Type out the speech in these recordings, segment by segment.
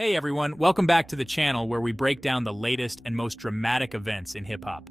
Hey everyone, welcome back to the channel where we break down the latest and most dramatic events in hip hop.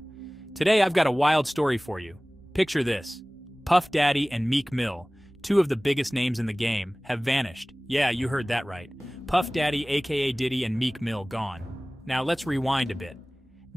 Today I've got a wild story for you. Picture this Puff Daddy and Meek Mill, two of the biggest names in the game, have vanished. Yeah, you heard that right. Puff Daddy, aka Diddy, and Meek Mill gone. Now let's rewind a bit.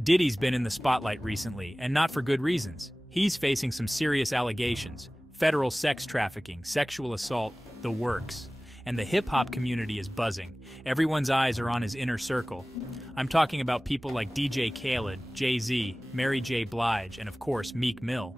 Diddy's been in the spotlight recently, and not for good reasons. He's facing some serious allegations federal sex trafficking, sexual assault, the works and the hip hop community is buzzing. Everyone's eyes are on his inner circle. I'm talking about people like DJ Khaled, Jay Z, Mary J. Blige, and of course, Meek Mill.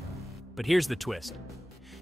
But here's the twist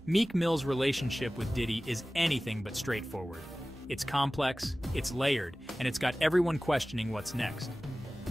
Meek Mill's relationship with Diddy is anything but straightforward. It's complex, it's layered, and it's got everyone questioning what's next.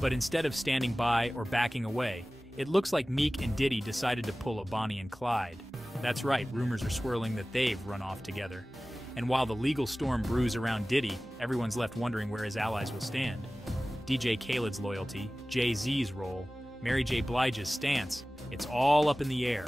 But instead of standing by or backing away, it looks like Meek and Diddy decided to pull a Bonnie and Clyde. That's right, rumors are swirling that they've run off together. And while the legal storm brews around Diddy, everyone's left wondering where his allies will stand. DJ Khaled's loyalty, Jay Z's role, Mary J. Blige's stance, it's all up in the air.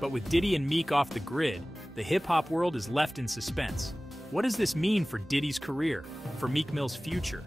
But with Diddy and Meek off the grid, the hip hop world is left in suspense. What does this mean for Diddy's career, for Meek Mill's future?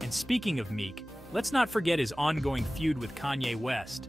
And speaking of Meek, let's not forget his ongoing feud with Kanye West.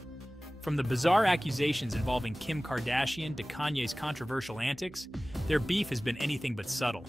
From the bizarre accusations involving Kim Kardashian to Kanye's controversial antics, their beef has been anything but subtle.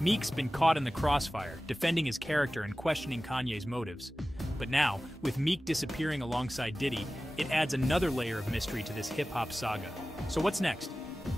Meek's been caught in the crossfire, defending his character and questioning Kanye's motives. But now, with Meek disappearing alongside Diddy, it adds another layer of mystery to this hip hop saga. So what's next?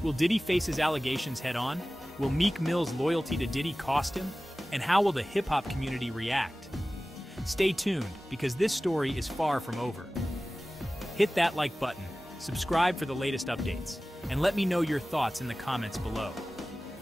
Will Diddy face his allegations head on? Will Meek Mill's loyalty to Diddy cost him? And how will the hip hop community react? Stay tuned, because this story is far from over. Hit that like button, subscribe for the latest updates, and let me know your thoughts in the comments below.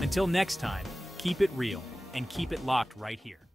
Until next time, keep it real and keep it locked right here.